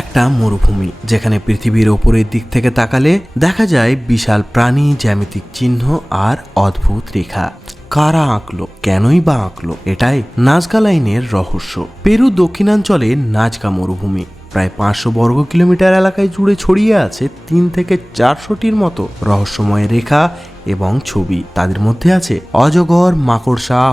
একটা মরুভূমি, যেখানে পৃথিবীর ওপরের দিক থেকে তাকালে দেখা যায় বিশাল প্রাণী, জ্যামিতিক চিহ্ন আর অদ্ভুত রেখা। কারা আঁকলো? কেনই বা আঁকলো? এটাই নাজকা লাইনের রহস্য। পেরু দক্ষিণাঞ্চলে নাজকা মরুভূমি। প্রায় পাঁচশো বর্গ কিলোমিটার এলাকায় জুড়ে ছড়িয়ে আছে তিন থেকে চারশোটির মতো রহস্যময় রেখা এবং ছবি। তাদের মধ্যে আছে অজগর, মাকড়সা,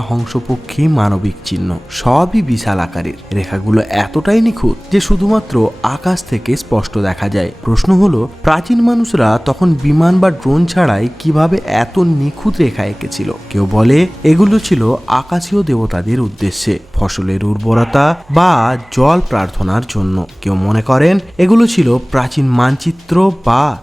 হংসপক্ষী, মানবিক চিহ্ন, সবই বিশাল আকারের। রেখাগুলো এতটাই নিখুঁত যে শুধুমাত্র আকাশ থেকে স্পষ্ট দেখা যায়। প্রশ্ন হলো, প্রাচীন মানুষরা তখন বিমান বা ড্রোন ছাড়াই কীভাবে এত নিখুঁত রেখা এঁকেছিল? কেউ বলে, এগুলো ছিল আকাশীয় দেবতাদের উদ্দেশ্যে, ফসলের উর্বরতা বা জল প্রার্থনার জন্য। কেউ মনে করেন, এগুলো ছিল প্রাচীন মানচিত্র বা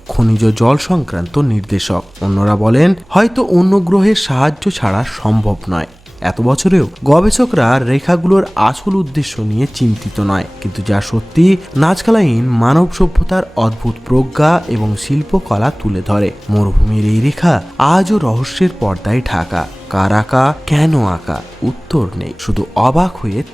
খনিজ জল সংক্রান্ত নির্দেশক। অন্যরা বলেন, হয়তো অন্য গ্রহের সাহায্য ছাড়া সম্ভব নয়। এত বছরেও গবেষকরা রেখাগুলোর আসল উদ্দেশ্য নিয়ে চিন্তিত নয়। কিন্তু যা সত্যি নাচকালাইন মানব সভ্যতার অদ্ভুত প্রজ্ঞা এবং শিল্পকলা তুলে ধরে। মরুভূমির এই রেখা আজও রহস্যের পর্দায় ঢাকা। কার আঁকা? কেন আঁকা? উত্তর নেই। শুধু অবাক হয়ে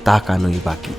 তাকানোই বাকি।